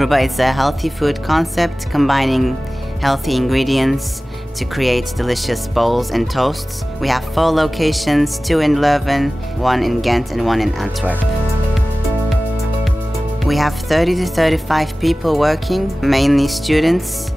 Ruba is a healthy food concept combining healthy ingredients to create delicious bowls and toasts. We have four locations, two in Leuven, one in Ghent and one in Antwerp. We have 30 to 35 people working, mainly students,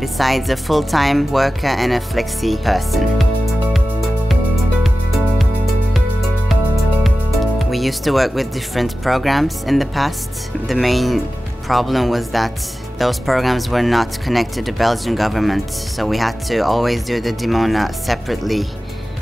besides a full-time worker and a flexi person. We used to work with different programs in the past. The main problem was that those programs were not connected to Belgian government, so we had to always do the Dimona separately.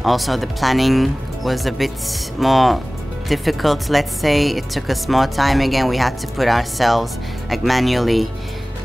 Also, the planning was a bit more difficult, let's say. It took us more time again. We had to put ourselves like manually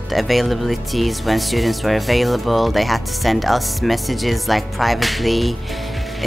the availabilities when students were available. They had to send us messages like privately.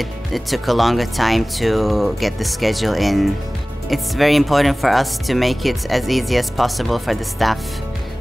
It, it took a longer time to get the schedule in. It's very important for us to make it as easy as possible for the staff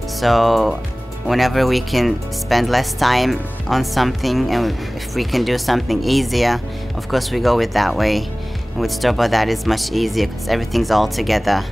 so whenever we can spend less time on something and if we can do something easier, of course we go with that way. And with Strobbo that is much easier because everything's all together.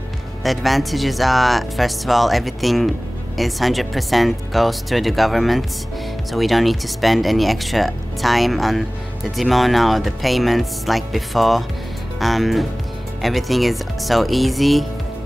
The advantages are, first of all, everything is 100% goes through the government, so we don't need to spend any extra time on the Dimona or the payments like before. Um, everything is so easy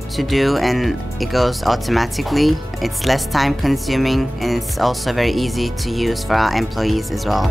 to do and it goes automatically. It's less time consuming and it's also very easy to use for our employees as well.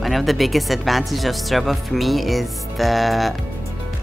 One of the biggest advantages of Strobbo for me is the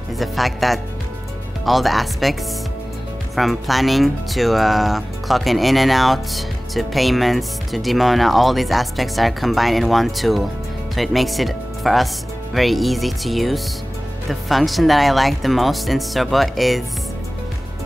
is the fact that all the aspects from planning to uh, clocking in and out to payments to Dimona, all these aspects are combined in one tool. So it makes it for us very easy to use the function that I like the most in Strobbo is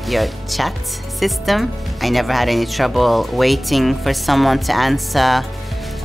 your chat system. I never had any trouble waiting for someone to answer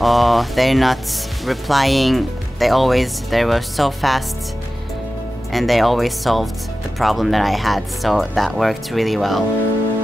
or they're not replying. They always, they were so fast and they always solved the problem that I had, so that worked really well.